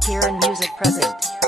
Kieran Music present.